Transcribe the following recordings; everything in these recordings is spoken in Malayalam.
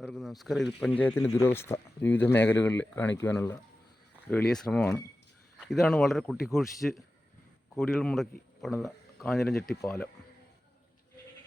അവർക്ക് നമസ്കാരം. ഇത് പഞ്ചായത്തിന്റെ ദുരവസ്ഥ വിവിധ മേഖലകളിൽ കാണിക്കുവാനുള്ള ഒരു വലിയ ശ്രമമാണ്. ഇതാണ് വളരെ കുട്ടിഘോഷിച്ച് കോടികൾ മുടക്കി പണിത കാഞ്ഞിരഞ്ചെട്ടി പാലം.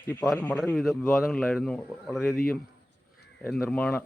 ഈ പാലം വളരെ വിവിധ വിവാദങ്ങളിലായിരുന്നു. വളരെയധികം നിർമ്മാണ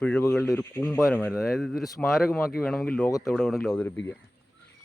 പിഴവുകളുടെ ഒരു കൂമ്പാരമായിരുന്നു. അതായത് ഇതൊരു സ്മാരകമാക്കി വേണമെങ്കിൽ ലോകത്ത് എവിടെ വേണമെങ്കിലും അവതരിപ്പിക്കാം.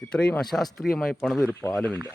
ഇത്രയും അശാസ്ത്രീയമായി പണിതൊരു പാലമില്ല.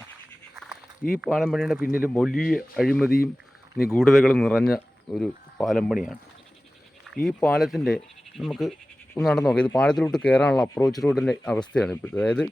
ഈ പാലം പണിയുടെ പിന്നിൽ വലിയ അഴിമതിയും നിഗൂഢതകളും നിറഞ്ഞ ഒരു പാലം പണിയാണ്. ഈ പാലത്തിന്റെ നമുക്ക് ഒന്ന് നടന്നു നോക്കാം. ഇത് പാലത്തിലോട്ട് കയറാനുള്ള അപ്രോച്ച് റോഡിന്റെ അവസ്ഥയാണ് ഇപ്പോൾ. അതായത്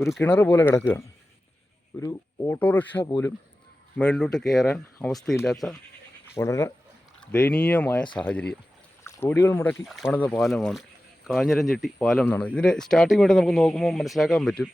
ഒരു കിണർ പോലെ കിടക്കുകയാണ്. ഒരു ഓട്ടോറിക്ഷ പോലും മുകളിലോട്ട് കയറാൻ അവസ്ഥയില്ലാത്ത വളരെ ദയനീയമായ സാഹചര്യം. കോടികൾ മുടക്കി പണിത പാലമാണ് കാഞ്ഞിരഞ്ചെട്ടി പാലം എന്നാണ്. ഇതിന്റെ സ്റ്റാർട്ടിങ് വേണ്ടി നമുക്ക് നോക്കുമ്പോൾ മനസ്സിലാക്കാൻ പറ്റും.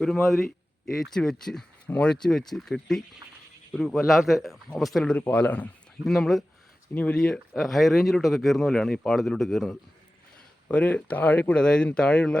ഒരുമാതിരി ഏച്ച് വെച്ച് മുഴച്ച് വെച്ച് കെട്ടി ഒരു വല്ലാത്ത അവസ്ഥയിലുള്ളൊരു പാലമാണ് ഇനി നമ്മൾ ഇനി വലിയ ഹൈ റേഞ്ചിലോട്ടൊക്കെ കയറുന്ന പോലെയാണ് ഈ പാളത്തിലോട്ട് കയറുന്നത് ഒരു താഴെ കൂടെ അതായത് താഴെയുള്ള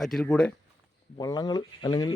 ആറ്റിൽ കൂടെ വള്ളങ്ങൾ അല്ലെങ്കിൽ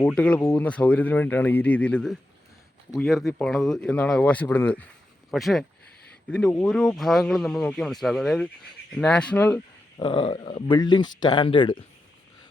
ബോട്ടുകൾ പോകുന്ന സൗകര്യത്തിന് വേണ്ടിയിട്ടാണ് ഈ രീതിയിൽ ഇത് ഉയർത്തി പണത് എന്നാണ് അവകാശപ്പെടുന്നത്. പക്ഷേ ഇതിന്റെ ഓരോ ഭാഗങ്ങളും നമ്മൾ നോക്കിയാൽ മനസ്സിലാകും. അതായത് നാഷണൽ ബിൽഡിംഗ് സ്റ്റാൻഡേർഡ്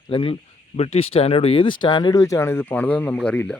അല്ലെങ്കിൽ ബ്രിട്ടീഷ് സ്റ്റാൻഡേർഡ് ഏത് സ്റ്റാൻഡേർഡ് വെച്ചാണ് ഇത് പണിതെന്ന് നമുക്കറിയില്ല.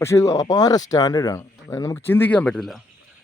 പക്ഷേ ഇത് അപാര സ്റ്റാൻഡേർഡാണ്. നമുക്ക് ചിന്തിക്കാൻ പറ്റില്ല.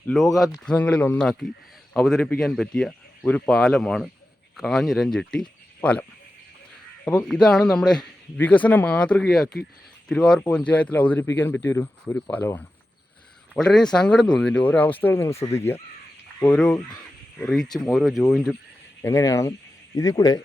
ലോകാത്ഭുതങ്ങളിൽ ഒന്നാക്കി അവതരിപ്പിക്കാൻ പറ്റിയ ഒരു പാലമാണ് കാഞ്ഞിരഞ്ചെട്ടി പാലം. അപ്പം ഇതാണ് നമ്മുടെ വികസന മാതൃകയാക്കി തിരുവാർപ്പ് പഞ്ചായത്തിൽ അവതരിപ്പിക്കാൻ പറ്റിയൊരു ഒരു പാലമാണ്. വളരെ സങ്കടം തോന്നുന്നുണ്ട് ഓരോ അവസ്ഥകൾ നിങ്ങൾ ശ്രദ്ധിക്കുക. ഓരോ റീച്ചും ഓരോ ജോയിന്റും എങ്ങനെയാണെന്നും ഇതിൽ കൂടെ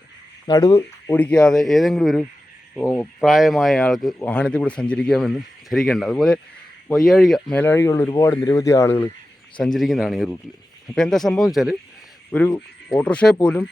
നടുവ് ഓടിക്കാതെ ഏതെങ്കിലും ഒരു പ്രായമായ ആൾക്ക് വാഹനത്തിൽ കൂടെ സഞ്ചരിക്കാമെന്ന് ധരിക്കേണ്ട. അതുപോലെ വയ്യാഴിക മേലാഴികയുള്ള ഒരുപാട് നിരവധി ആളുകൾ സഞ്ചരിക്കുന്നതാണ് ഈ റൂട്ടിൽ അപ്പോൾ എന്താ സംഭവം വെച്ചാൽ ഒരു ഓട്ടോറിക്ഷയെ പോലും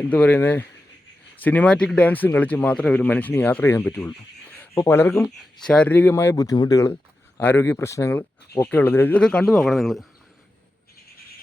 എന്തു പറയുന്നത് സിനിമാറ്റിക് ഡാൻസും കളിച്ച് മാത്രമേ ഒരു മനുഷ്യന് യാത്ര ചെയ്യാൻ പറ്റുള്ളൂ. അപ്പോൾ പലർക്കും ശാരീരികമായ ബുദ്ധിമുട്ടുകൾ ആരോഗ്യ പ്രശ്നങ്ങൾ ഒക്കെ ഉള്ളത് ഇതൊക്കെ കണ്ടു നോക്കണം നിങ്ങൾ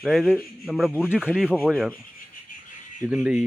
അതായത് നമ്മുടെ ബുർജ് ഖലീഫ പോലെയാണ് ഇതിന്റെ ഈ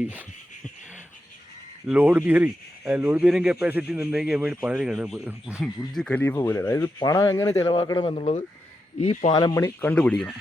load bearing load bearing capacity നിർണയിക്കാൻ വേണ്ടി പലരും കണ്ടു. ബുർജ് ഖലീഫ പോലെയാണ്. അതായത് പണം എങ്ങനെ ചിലവാക്കണം എന്നുള്ളത് ഈ പാലം പണി കണ്ടുപിടിക്കണം.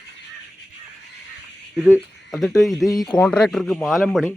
ഇത് എന്നിട്ട് ഇത് ഈ കോൺട്രാക്ടർക്ക് പാലം പണി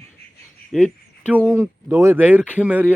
ഏറ്റവും ദൈർഘ്യമേറിയ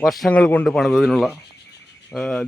വർഷങ്ങൾ കൊണ്ട് പണിതതിനുള്ള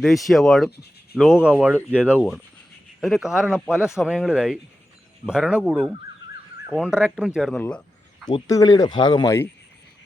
ദേശീയ അവാർഡും ലോക അവാർഡ് ജേതാവുമാണ്. അതിന് കാരണം പല സമയങ്ങളിലായി ഭരണകൂടവും കോൺട്രാക്ടറും ചേർന്നുള്ള ഒത്തുകളിയുടെ ഭാഗമായി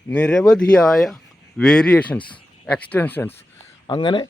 നിരവധിയായ വേരിയേഷൻസ് എക്സ്റ്റൻഷൻസ് അങ്ങനെ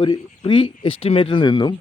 ഒരു പ്രീ എസ്റ്റിമേറ്റിൽ നിന്നും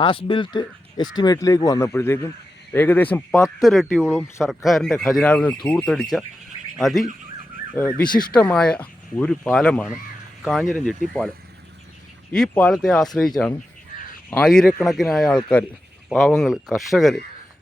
ആസ്ബിൽറ്റ് എസ്റ്റിമേറ്റിലേക്ക് വന്നപ്പോഴത്തേക്കും ഏകദേശം പത്തിരട്ടിയോളം സർക്കാരിന്റെ ഖജനാവിൽ നിന്ന് ധൂർത്തടിച്ച അതി വിശിഷ്ടമായ ഒരു പാലമാണ് കാഞ്ഞിരഞ്ചെട്ടി പാലം. ഈ പാലത്തെ ആശ്രയിച്ചാണ് ആയിരക്കണക്കിനായ ആൾക്കാർ പാവങ്ങൾ കർഷകർ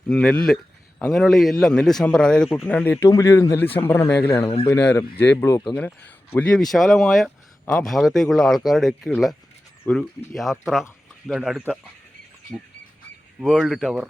നെല്ല് അങ്ങനെയുള്ള എല്ലാം നെല്ല് സംഭരണം അതായത് കുട്ടനാടിന്റെ ഏറ്റവും വലിയൊരു നെല്ല് സംഭരണ മേഖലയാണ് ഒമ്പതിനായിരം ജെ ബ്ലോക്ക് അങ്ങനെ വലിയ വിശാലമായ ആ ഭാഗത്തേക്കുള്ള ആൾക്കാരുടെയൊക്കെയുള്ള ഒരു യാത്ര അടുത്ത വേൾഡ് ടവർ.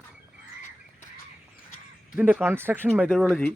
ഇതിന്റെ കൺസ്ട്രക്ഷൻ മെത്തഡോളജി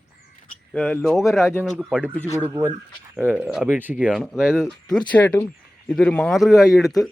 ലോകരാജ്യങ്ങൾക്ക് പഠിപ്പിച്ചു കൊടുക്കുവാൻ അപേക്ഷിക്കുകയാണ്. അതായത് തീർച്ചയായിട്ടും ഇതൊരു മാതൃകയായി എടുത്ത്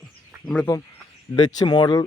നമ്മളിപ്പം Dutch model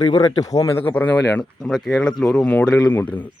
river at home എന്നൊക്കെ പറഞ്ഞ പോലെയാണ് നമ്മുടെ കേരളത്തിൽ ഓരോ മോഡലുകളും കൊണ്ടുവരുന്നത്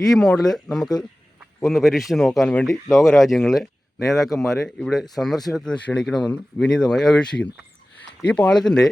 ഈ മോഡൽ നമുക്ക് ഒന്ന് പരീക്ഷിച്ച് നോക്കാൻ വേണ്ടി ലോകരാജ്യങ്ങളെ നേതാക്കന്മാരെ ഇവിടെ സന്ദർശനത്തിന് ക്ഷണിക്കണമെന്ന് വിനീതമായി അപേക്ഷിക്കുന്നു. ഈ പാലത്തിന്റെ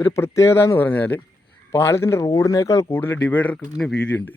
ഒരു പ്രത്യേകത എന്ന് പറഞ്ഞാൽ പാലത്തിന്റെ റോഡിനേക്കാൾ കൂടുതൽ ഡിവൈഡർക്ക് വീതിയുണ്ട്.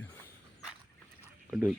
കണ്ടുപോയി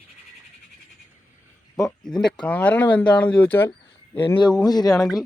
അപ്പോൾ ഇതിന്റെ കാരണം എന്താണെന്ന് ചോദിച്ചാൽ എന്റെ ഊഹ ശരിയാണെങ്കിൽ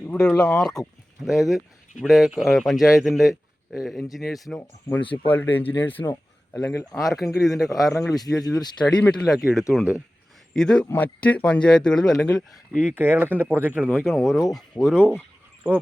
ഇവിടെയുള്ള ആർക്കും അതായത് ഇവിടെ പഞ്ചായത്തിന്റെ എൻജിനീയേഴ്സിനോ മുനിസിപ്പാലിറ്റി എൻജിനീയേഴ്സിനോ അല്ലെങ്കിൽ ആർക്കെങ്കിലും ഇതിന്റെ കാരണങ്ങൾ വിശദീകരിച്ച് ഇതൊരു സ്റ്റഡി മെറ്റീരിയലാക്കി എടുത്തുകൊണ്ട് ഇത് മറ്റ് പഞ്ചായത്തുകളിലും അല്ലെങ്കിൽ ഈ കേരളത്തിന്റെ പ്രൊജക്റ്റുകൾ നോക്കണം ഓരോ ഓരോ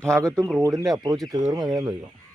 ഭാഗത്തും റോഡിന്റെ അപ്രോച്ച് കയറും എങ്ങനെയാണെന്ന് നോക്കണം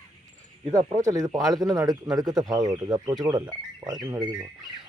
ഇത് അപ്രോച്ച് അല്ല ഇത് പാലത്തിന്റെ നടു നടുക്കത്തെ ഭാഗം കേട്ടോ ഇത് അപ്രോച്ച് റോഡല്ല പാലത്തിന്റെ നടുക്കത്തെ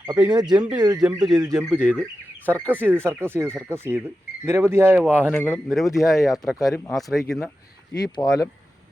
അപ്പോൾ ഇങ്ങനെ ജമ്പ് ചെയ്ത് ജമ്പ് ചെയ്ത് ജമ്പ് ചെയ്ത് സർക്കസ് ചെയ്ത് സർക്കസ് ചെയ്ത് സർക്കസ് ചെയ്ത് നിരവധിയായ വാഹനങ്ങളും നിരവധിയായ യാത്രക്കാരും ആശ്രയിക്കുന്ന ഈ പാലം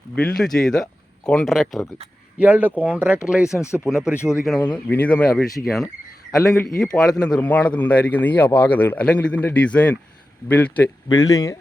ബിൽഡ് ചെയ്ത കോൺട്രാക്ടർക്ക് ഇയാളുടെ കോൺട്രാക്ടർ ലൈസൻസ് പുനഃപരിശോധിക്കണമെന്ന് വിനീതമായി അപേക്ഷിക്കുകയാണ്. അല്ലെങ്കിൽ ഈ പാലത്തിന്റെ നിർമ്മാണത്തിനുണ്ടായിരിക്കുന്ന ഈ അപാകതകൾ അല്ലെങ്കിൽ ഇതിന്റെ ഡിസൈൻ ബിൽറ്റ് ബിൽഡിങ്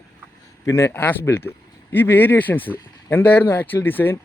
പിന്നെ ആസ് ബിൽറ്റ് ഈ വേരിയേഷൻസ് എന്തായിരുന്നു actual design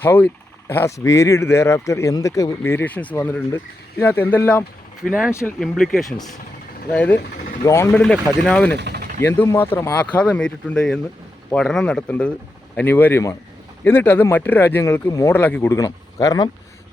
how it has varied thereafter എന്തൊക്കെ വേരിയേഷൻസ് വന്നിട്ടുണ്ട്? ഇതിനകത്ത് എന്തെല്ലാം ഫിനാൻഷ്യൽ ഇംപ്ലിക്കേഷൻസ് അതായത് ഗവൺമെന്റിന്റെ ഖജനാവിന് എന്തുമാത്രം ആഘാതമേറ്റിട്ടുണ്ട് എന്ന് പഠനം നടത്തേണ്ടത് അനിവാര്യമാണ്. എന്നിട്ട് അത് മറ്റു രാജ്യങ്ങൾക്ക് മോഡലാക്കി കൊടുക്കണം. കാരണം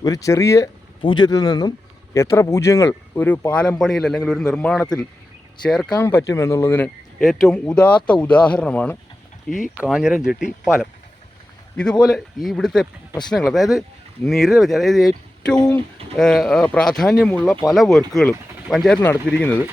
ഒരു ചെറിയ പൂജ്യത്തിൽ നിന്നും എത്ര പൂജ്യങ്ങൾ ഒരു പാലം പണിയിൽ അല്ലെങ്കിൽ ഒരു നിർമ്മാണത്തിൽ ചേർക്കാൻ പറ്റുമെന്നുള്ളതിന് ഏറ്റവും ഉദാത്ത ഉദാഹരണമാണ് ഈ കാഞ്ഞിരം ചെട്ടി പാലം. ഇതുപോലെ ഈ ഇവിടുത്തെ പ്രശ്നങ്ങൾ അതായത് നിരവധി അതായത് ഏറ്റവും പ്രാധാന്യമുള്ള പല വർക്കുകളും പഞ്ചായത്ത് നടത്തിയിരിക്കുന്നത്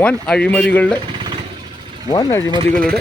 വൻ അഴിമതികളുടെ വൻ അഴിമതികളുടെ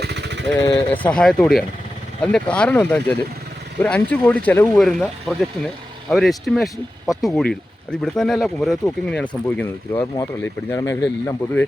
സഹായത്തോടെയാണ്. അതിന്റെ കാരണം എന്താണെന്ന് വെച്ചാൽ ഒരു അഞ്ച് കോടി ചിലവ് വരുന്ന പ്രൊജക്റ്റിന് അവർ എസ്റ്റിമേഷൻ പത്ത് കോടി ഇടും അത് ഇവിടുത്തെ തന്നെയല്ല കുമരകത്തും ഒക്കെ ഇങ്ങനെയാണ് സംഭവിക്കുന്നത്. തിരുവാതിർ മാത്രമല്ല ഈ പടിഞ്ഞാറ് മേഖലയിലെല്ലാം പൊതുവേ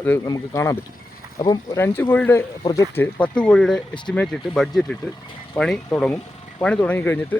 അത് നമുക്ക് കാണാൻ പറ്റും. അപ്പം ഒരു അഞ്ച് കോടിയുടെ പ്രൊജക്റ്റ് പത്ത് കോഴിയുടെ എസ്റ്റിമേറ്റ് ഇട്ട് ബഡ്ജറ്റ് ഇട്ട് പണി തുടങ്ങും. പണി തുടങ്ങി കഴിഞ്ഞിട്ട്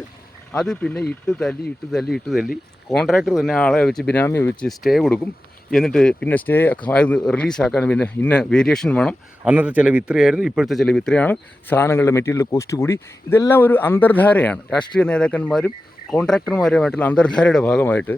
അത് പിന്നെ ഇട്ട് തല്ലി ഇട്ട് തല്ലി ഇട്ട് തല്ലി കോൺട്രാക്ടർ തന്നെ ആളെ വെച്ച് ബിനാമി വെച്ച് സ്റ്റേ കൊടുക്കും. എന്നിട്ട് പിന്നെ സ്റ്റേ അത് റിലീസാക്കാൻ പിന്നെ ഇന്ന വേരിയേഷൻ വേണം. അന്നത്തെ ചിലവ് ഇത്രയായിരുന്നു ഇപ്പോഴത്തെ ചിലവ് ഇത്രയാണ്. സാധനങ്ങളുടെ മെറ്റീരിയൽ കോസ്റ്റ് കൂടി. ഇതെല്ലാം ഒരു അന്തർധാരയാണ്. രാഷ്ട്രീയ നേതാക്കന്മാരും കോൺട്രാക്ടർമാരുമായിട്ടുള്ള അന്തർധാരയുടെ ഭാഗമായിട്ട്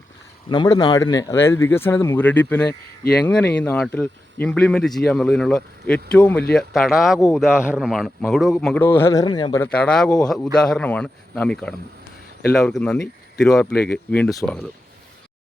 നമ്മുടെ നാടിനെ അതായത് വികസന മുരടിപ്പിനെ എങ്ങനെ ഈ നാട്ടിൽ ഇംപ്ലിമെന്റ് ചെയ്യാമെന്നുള്ളതിനുള്ള ഏറ്റവും വലിയ തടാക ഉദാഹരണമാണ്. മകുടോ മകുടോദാഹരണം ഞാൻ പറയാം തടാക ഉദാഹരണമാണ് നാം ഈ കാണുന്നത്. എല്ലാവർക്കും നന്ദി. തിരുവാർപ്പിലേക്ക് വീണ്ടും സ്വാഗതം.